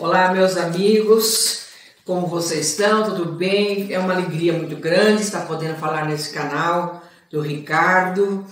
Olá, meus amigos, como vocês estão? Tudo bem? É uma alegria muito grande estar podendo falar nesse canal do Ricardo,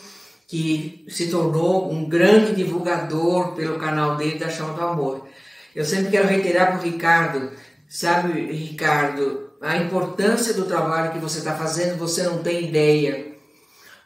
que se tornou um grande divulgador pelo canal dele da Chama do Amor. Eu sempre quero reiterar para o Ricardo, sabe, Ricardo, a importância do trabalho que você está fazendo, você não tem ideia,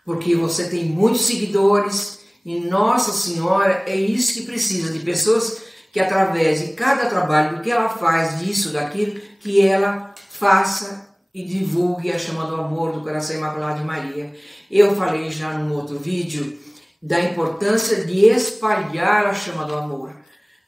porque você tem muitos seguidores e Nossa Senhora é isso que precisa de pessoas que através de cada trabalho que ela faz disso, daquilo, que ela faça e divulgue a chama do amor do coração imaculado de Maria. Eu falei já num outro vídeo da importância de espalhar a chama do amor,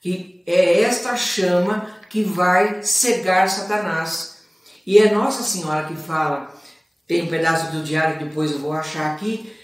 que é esta chama que vai cegar Satanás. E é Nossa Senhora que fala, tem um pedaço do diário que depois eu vou achar aqui,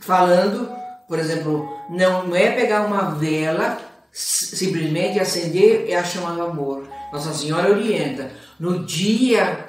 falando, por exemplo, não é pegar uma vela simplesmente acender é a chama do amor. Nossa Senhora orienta. No dia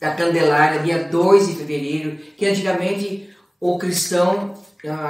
da Candelária, dia 2 de fevereiro, que antigamente o cristão,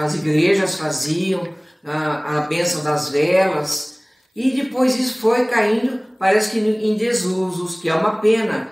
as igrejas faziam a, a bênção das velas, e depois isso foi caindo, parece que em desusos, que é uma pena.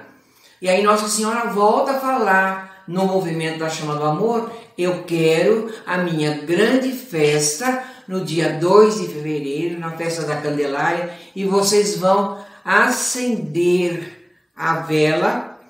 E aí Nossa Senhora volta a falar no movimento da chama do amor, eu quero a minha grande festa no dia 2 de fevereiro, na festa da Candelária, e vocês vão acender a vela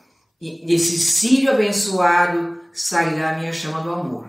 e desse círio abençoado sairá a minha chama do amor.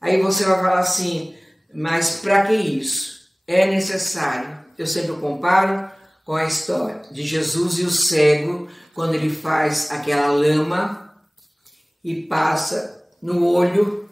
Aí você vai falar assim, mas para que isso? É necessário. Eu sempre comparo com a história de Jesus e o cego, quando ele faz aquela lama e passa no olho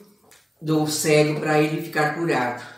do cego para ele ficar curado.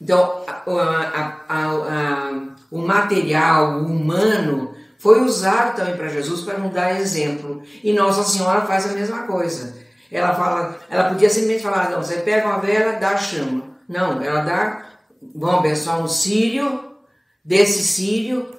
Então, a, a, a, o material o humano foi usado também para Jesus para nos dar exemplo. E Nossa Senhora faz a mesma coisa. Ela fala, ela podia simplesmente falar, não, você pega uma vela, dá chama. Não, ela dá, vamos abençoar um sírio, desse sírio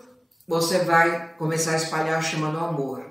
você vai começar a espalhar a chama do amor.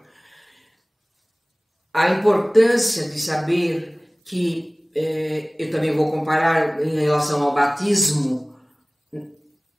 A importância de saber que é, eu também vou comparar em relação ao batismo,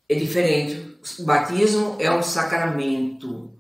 é diferente. O batismo é um sacramento.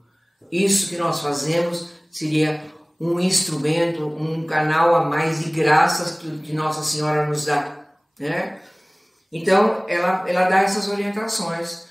Isso que nós fazemos seria um instrumento, um canal a mais de graças que, Nossa Senhora nos dá. Né? Então, ela, ela dá essas orientações.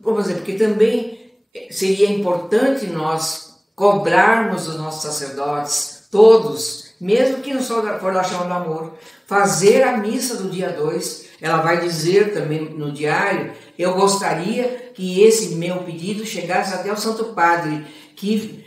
Vamos dizer, porque também seria importante nós cobrarmos dos nossos sacerdotes, todos, mesmo que não for da chama do amor, fazer a missa do dia 2. Ela vai dizer também no diário: eu gostaria que esse meu pedido chegasse até o Santo Padre, que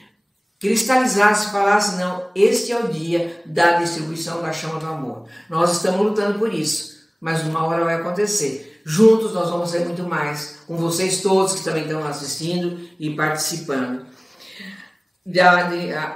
cristalizasse, falasse: não, este é o dia da distribuição da chama do amor. Nós estamos lutando por isso, mas uma hora vai acontecer. Juntos nós vamos ser muito mais, com vocês todos que também estão assistindo e participando.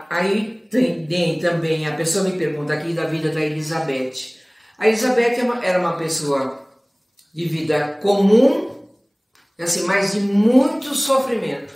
Aí tem, também, a pessoa me pergunta aqui da vida da Elizabeth. A Elizabeth é era uma pessoa de vida comum, assim, mas de muito sofrimento.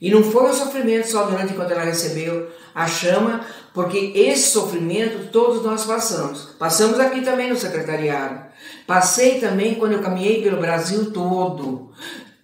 E não foi um sofrimento só durante quando ela recebeu a chama, porque esse sofrimento todos nós passamos. Passamos aqui também no secretariado. Passei também quando eu caminhei pelo Brasil todo.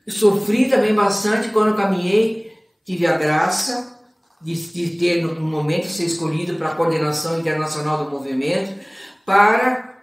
Sofri também bastante quando eu caminhei, tive a graça de, de ter no momento ser escolhido para a coordenação internacional do movimento, para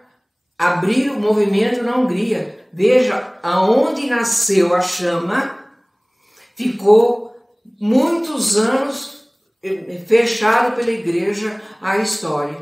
abrir o movimento na Hungria. Veja, aonde nasceu a chama, ficou muitos anos eh, fechado pela igreja a história.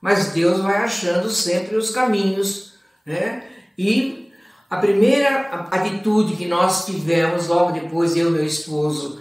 Mas Deus vai achando sempre os caminhos, né? E a primeira atitude que nós tivemos logo depois, eu e meu esposo,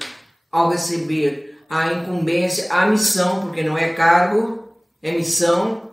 ao receber a incumbência, a missão, porque não é cargo, é missão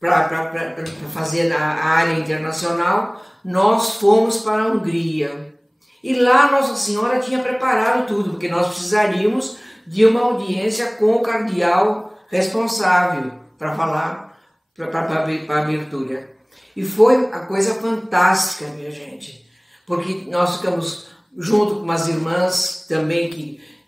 para fazer na área internacional, nós fomos para a Hungria. E lá Nossa Senhora tinha preparado tudo, porque nós precisaríamos de uma audiência com o cardeal responsável para falar para a abertura. E foi a coisa fantástica, minha gente, porque nós ficamos junto com umas irmãs também que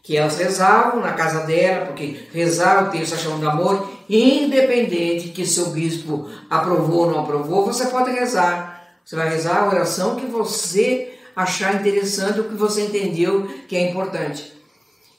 que elas rezavam na casa dela, porque rezar o texto chamando de amor, independente que seu bispo aprovou ou não aprovou, você pode rezar. Você vai rezar a oração que você achar interessante o que você entendeu que é importante.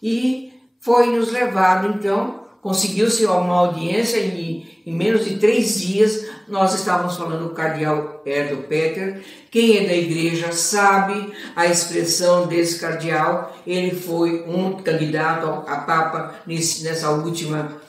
E foi nos levado, então, conseguiu-se uma audiência e em menos de três dias nós estávamos falando do cardeal Erdo Peter. Quem é da igreja sabe a expressão desse cardeal. Ele foi um candidato a papa nessa última,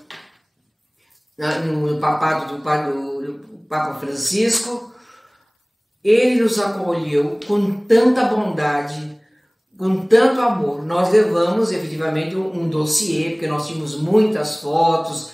no papado do, do, do Papa Francisco. Ele nos acolheu com tanta bondade, com tanto amor. Nós levamos efetivamente um dossiê, porque nós tínhamos muitas fotos,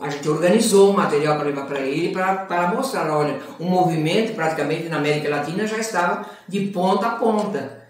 a gente organizou um material para levar para ele para mostrar, olha, o movimento praticamente na América Latina já estava de ponta a ponta,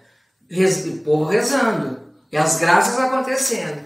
o povo rezando, e as graças acontecendo.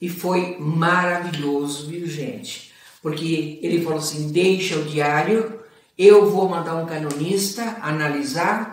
E foi maravilhoso, viu gente? Porque ele falou assim, deixa o diário, eu vou mandar um canonista analisar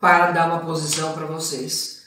para dar uma posição para vocês.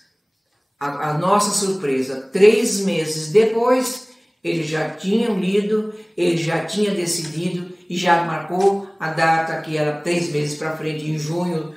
A, a nossa surpresa, três meses depois, ele já tinha lido, ele já tinha decidido e já marcou a data que era três meses para frente, em junho,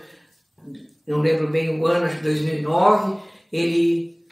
não lembro bem o ano, acho que 2009, ele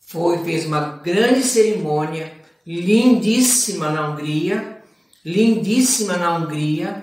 foi, fez uma grande cerimônia, lindíssima na Hungria, lindíssima na Hungria,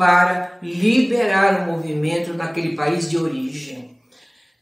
para liberar o movimento naquele país de origem.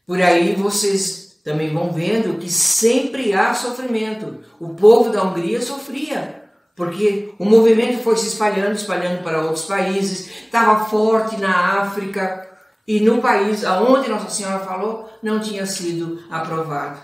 Por aí vocês também vão vendo que sempre há sofrimento. O povo da Hungria sofria, porque o movimento foi se espalhando, espalhando para outros países, estava forte na África e no país aonde Nossa Senhora falou não tinha sido aprovado.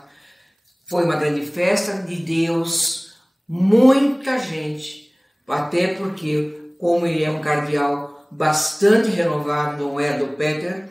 Foi uma grande festa de Deus, muita gente, até porque, como ele é um cardeal bastante renovado, não é do Peter,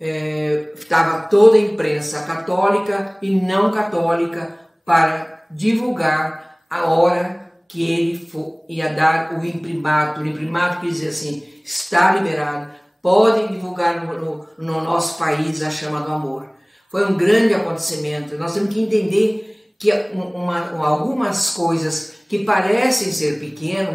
é, estava toda a imprensa católica e não católica para divulgar a hora que ele for, ia dar o imprimato. O imprimato que dizia assim: está liberado, podem divulgar no, no, no nosso país a chama do amor. Foi um grande acontecimento. Nós temos que entender que uma, uma, algumas coisas que parecem ser pequenas,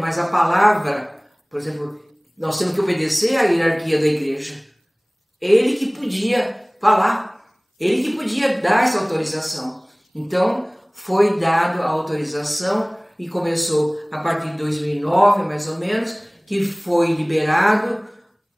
mas a palavra, por exemplo, nós temos que obedecer à hierarquia da igreja. Ele que podia falar, ele que podia dar essa autorização. Então, foi dado a autorização e começou a partir de 2009, mais ou menos, que foi liberado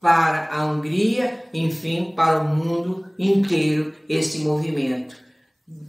para a Hungria, enfim, para o mundo inteiro este movimento.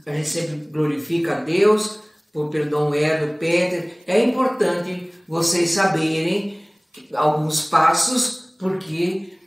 A gente sempre glorifica a Deus por perdão Erdo, Peter. É importante vocês saberem alguns passos, porque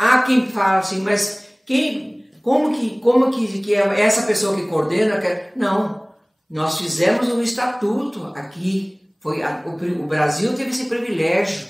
Há quem fala assim, mas quem, como que, como que, que é essa pessoa que coordena? Que, não, nós fizemos um estatuto aqui. Foi a, o, o Brasil teve esse privilégio.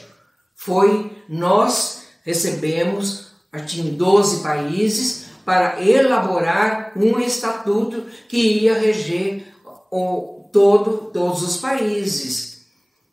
Foi nós recebemos, tinha 12 países para elaborar um estatuto que ia reger o, todo, todos os países.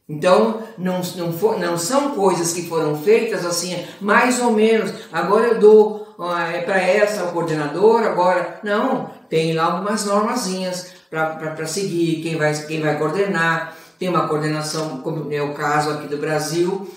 Então, não, não, for, não são coisas que foram feitas assim, mais ou menos, agora eu dou é para essa o coordenador, agora. Não, tem lá algumas normazinhas para seguir, quem vai, quem vai coordenar. Tem uma coordenação, como é o caso aqui do Brasil.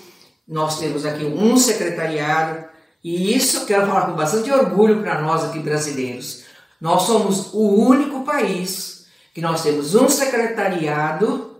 Nós temos aqui um secretariado, e isso quero falar com bastante orgulho para nós aqui brasileiros. Nós somos o único país que nós temos um secretariado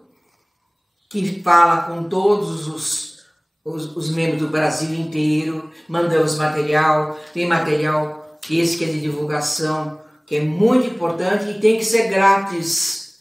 que fala com todos os, os, os, membros do Brasil inteiro, mandamos material, tem material esse que é de divulgação, que é muito importante e tem que ser grátis.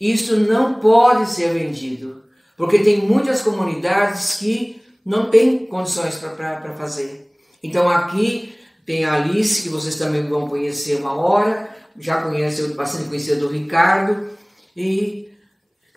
Isso não pode ser vendido, porque tem muitas comunidades que não têm condições para fazer. Então aqui tem a Alice, que vocês também vão conhecer uma hora, já conheceu, bastante conhecido do Ricardo, e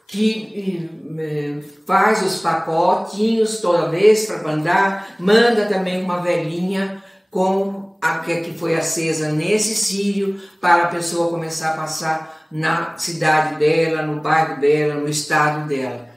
que eh, faz os pacotinhos toda vez para mandar, manda também uma velhinha com a que foi acesa nesse sírio para a pessoa começar a passar na cidade dela, no bairro dela, no estado dela.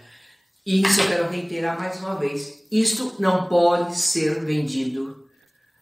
Isso eu quero reiterar mais uma vez. Isto não pode ser vendido.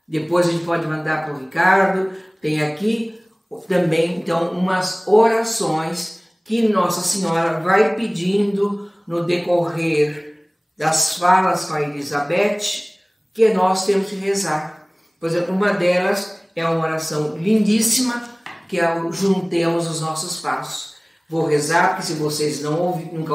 Depois a gente pode mandar para o Ricardo. Tem aqui também então umas orações que Nossa Senhora vai pedindo no decorrer das falas com a Elizabeth, que nós temos que rezar. Por exemplo, uma delas é uma oração lindíssima, que é o juntemos os nossos passos. Vou rezar, porque se vocês não ouvi, nunca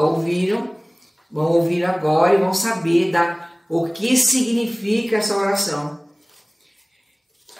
ouviram, vão ouvir agora e vão saber da, o que significa essa oração.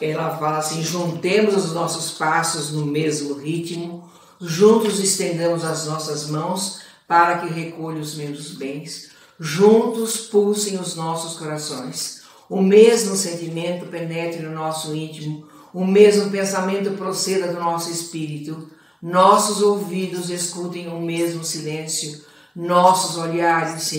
Ela fala assim: juntemos os nossos passos no mesmo ritmo, juntos estendamos as nossas mãos para que recolha os meus bens, juntos pulsem os nossos corações. O mesmo sentimento penetre no nosso íntimo, o mesmo pensamento proceda do nosso espírito. Nossos ouvidos escutem o mesmo silêncio, nossos olhares se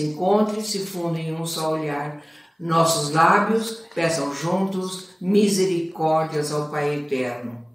encontrem se fundem em um só olhar. Nossos lábios peçam juntos misericórdias ao Pai Eterno.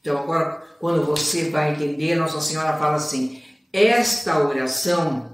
Então, agora, quando você vai entender, Nossa Senhora fala assim: esta oração,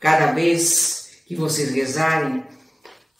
cada vez que vocês rezarem,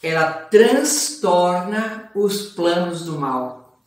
ela transtorna os planos do mal.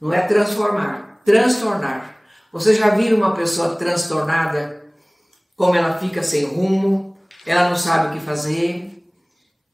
Não é transformar, transtornar. Você já viu uma pessoa transtornada? Como ela fica sem rumo, ela não sabe o que fazer.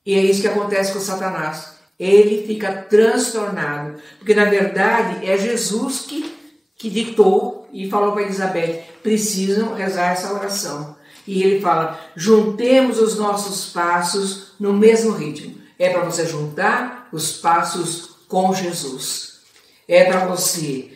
E é isso que acontece com Satanás. Ele fica transtornado, porque na verdade é Jesus que, que ditou e falou para Elizabeth: precisam rezar essa oração. E ele fala: juntemos os nossos passos no mesmo ritmo. É para você juntar os passos com Jesus. É para você,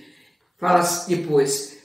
fala depois,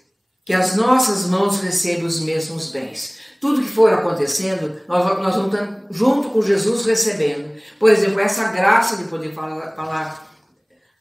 que as nossas mãos recebam os mesmos bens. Tudo que for acontecendo, nós, nós vamos junto com Jesus recebendo. Por exemplo, essa graça de poder falar, falar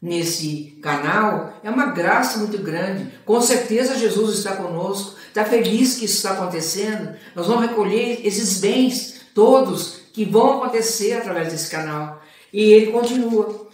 nesse canal é uma graça muito grande. Com certeza Jesus está conosco, está feliz que isso está acontecendo. Nós vamos recolher esses bens todos que vão acontecer através desse canal. E ele continua.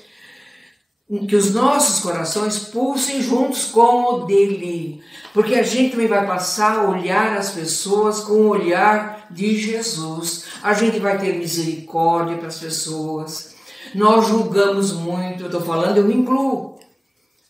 Que os nossos corações pulsem juntos com o dele. Porque a gente também vai passar a olhar as pessoas com o olhar de Jesus. A gente vai ter misericórdia para as pessoas nós julgamos muito, eu estou falando, eu me incluo.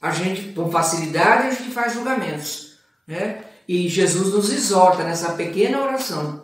A gente, com facilidade, a gente faz julgamentos. Né? E Jesus nos exorta nessa pequena oração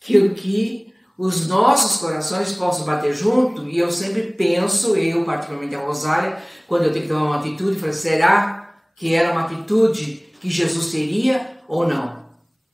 que, que os nossos corações possam bater junto, e eu sempre penso, eu particularmente a Rosária, quando eu tenho que tomar uma atitude, falei, será que era uma atitude que Jesus teria ou não?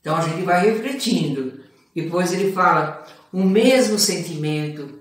Então a gente vai refletindo. Depois ele fala, o mesmo sentimento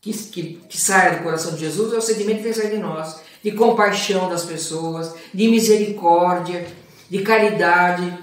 que, que, que saia do coração de Jesus é o sentimento que saído de nós, de compaixão das pessoas, de misericórdia, de caridade,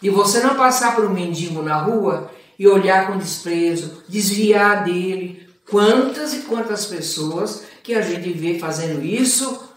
de você não passar por um mendigo na rua e olhar com desprezo, desviar dele. Quantas e quantas pessoas que a gente vê fazendo isso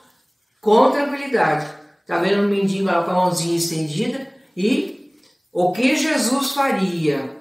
com tranquilidade. Tá vendo um mendigo lá com a mãozinha estendida e o que Jesus faria?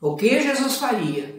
O que Jesus faria?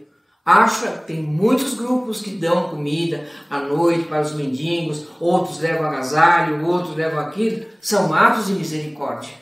Acha, tem muitos grupos que dão comida à noite para os mendigos, outros levam agasalho, outros levam aquilo. São atos de misericórdia.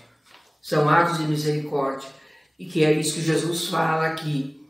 São atos de misericórdia. E que é isso que Jesus fala aqui.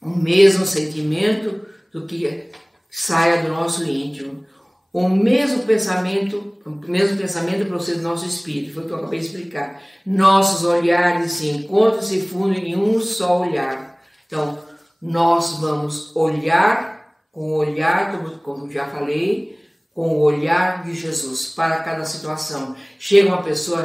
O mesmo sentimento do que saia do nosso íntimo. O mesmo pensamento, o mesmo pensamento procede do nosso espírito, foi o que eu acabei de explicar. Nossos olhares se encontram, se fundem em um só olhar. Então, nós vamos olhar com o olhar, como, já falei, com o olhar de Jesus para cada situação. Chega uma pessoa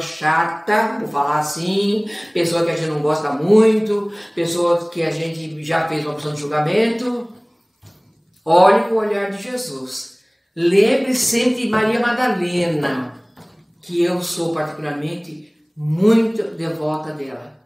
chata, vou falar assim, pessoa que a gente não gosta muito, pessoa que a gente já fez uma opção de julgamento. Olhe com o olhar de Jesus. Lembre sempre de Maria Madalena, que eu sou particularmente muito devota dela.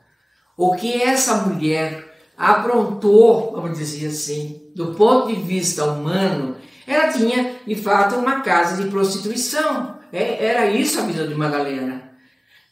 O que essa mulher aprontou, vamos dizer assim, do ponto de vista humano, ela tinha de fato uma casa de prostituição. É, era isso a vida de Madalena.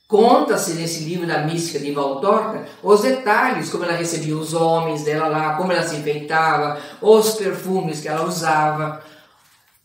Conta-se nesse livro da mística de Valtorta os detalhes, como ela recebia os homens dela lá, como ela se enfeitava, os perfumes que ela usava.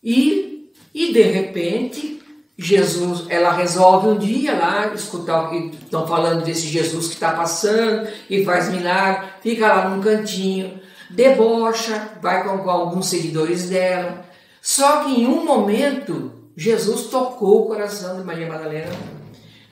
E, e de repente, Jesus, ela resolve um dia lá escutar o que estão falando desse Jesus que está passando e faz milagre, fica lá num cantinho, debocha, vai com, alguns seguidores dela. Só que em um momento, Jesus tocou o coração de Maria Madalena,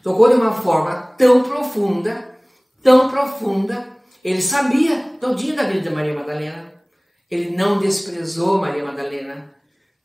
tocou de uma forma tão profunda, tão profunda, ele sabia todinho da vida de Maria Madalena. Ele não desprezou Maria Madalena,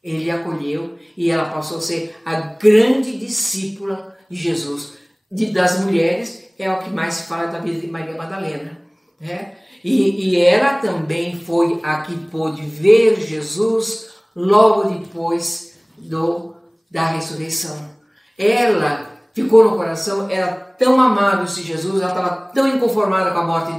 ele acolheu e ela passou a ser a grande discípula de Jesus. De, das mulheres, é o que mais se fala da vida de Maria Madalena. Né? E, e ela também foi a que pôde ver Jesus logo depois do, da ressurreição. Ela ficou no coração, era tão amado esse Jesus, ela estava tão inconformada com a morte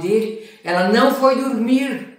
dele, ela não foi dormir.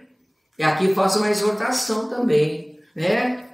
E aqui faço uma exortação também, né?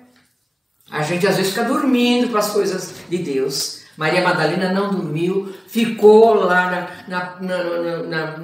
A gente às vezes fica dormindo para as coisas de Deus. Maria Madalena não dormiu, ficou lá na, na, na,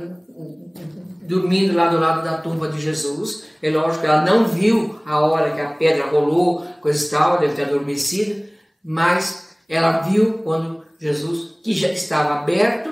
dormindo lá do lado da tumba de Jesus. É lógico ela não viu a hora que a pedra rolou, coisa e tal, deve ter adormecido, mas ela viu quando Jesus, que já estava aberto,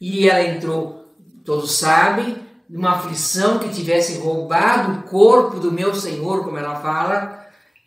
e ela entrou, todos sabem, numa aflição que tivesse roubado o corpo do meu Senhor, como ela fala,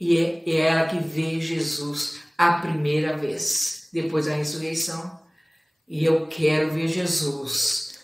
e é, é ela que vê Jesus a primeira vez, depois da ressurreição. E eu quero ver Jesus.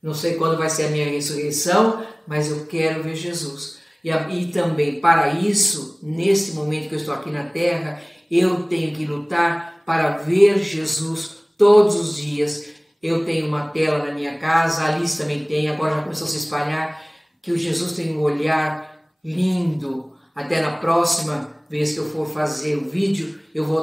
Não sei quando vai ser a minha ressurreição, mas eu quero ver Jesus. E, e também, para isso, nesse momento que eu estou aqui na terra, eu tenho que lutar para ver Jesus todos os dias. Eu tenho uma tela na minha casa, a Alice também tem, agora já começou a se espalhar, que o Jesus tem um olhar lindo. Até na próxima vez que eu for fazer o vídeo, eu vou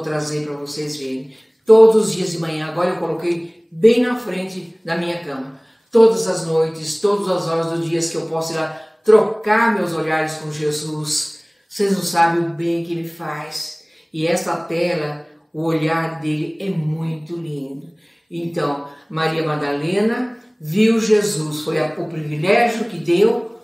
trazer para vocês verem. Todos os dias de manhã, agora eu coloquei bem na frente da minha cama. Todas as noites, todas as horas do dia que eu posso ir lá trocar meus olhares com Jesus. Vocês não sabem o bem que ele faz. E essa tela, o olhar dele é muito lindo. Então, Maria Madalena viu Jesus, foi o privilégio que deu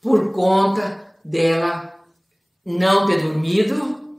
por conta dela não ter dormido,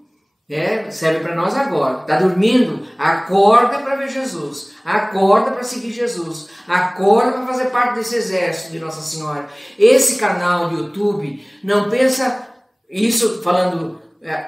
né? serve para nós agora. Está dormindo? Acorda para ver Jesus, acorda para seguir Jesus, acorda para fazer parte desse exército de Nossa Senhora. Esse canal do YouTube, não pensa isso falando é,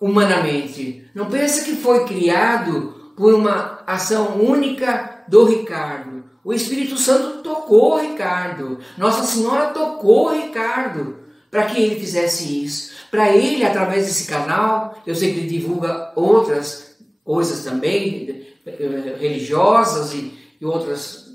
humanamente. Não pensa que foi criado por uma ação única do Ricardo. O Espírito Santo tocou Ricardo. Nossa Senhora tocou Ricardo para que ele fizesse isso. Para ele, através desse canal, eu sei que ele divulga outras coisas também, eh, religiosas e, e outras.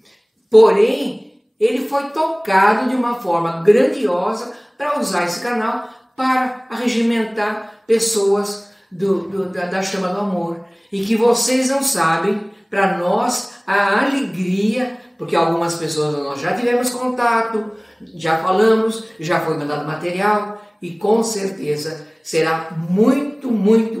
Porém, ele foi tocado de uma forma grandiosa para usar esse canal para arregimentar pessoas do, do, da, da chama do amor. E que vocês não sabem, para nós, a alegria, porque algumas pessoas nós já tivemos contato, já falamos, já foi mandado material, e com certeza será muito, muito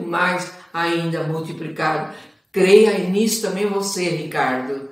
mais ainda multiplicado. Creia nisso também você, Ricardo.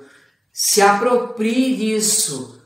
Se aproprie disso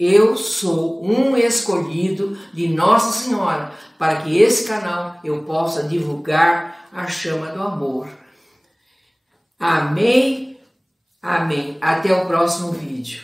eu sou um escolhido de Nossa Senhora para que esse canal eu possa divulgar a chama do amor. Amém? Amém. Até o próximo vídeo.